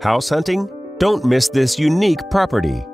House hunting? Don't miss this unique property.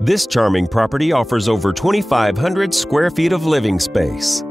This charming property offers over 2,500 square feet of living space,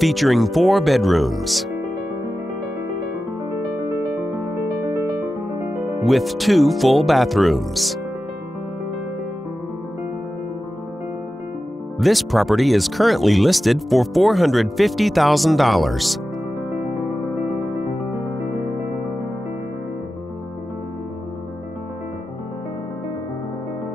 featuring four bedrooms with two full bathrooms. This property is currently listed for $450,000.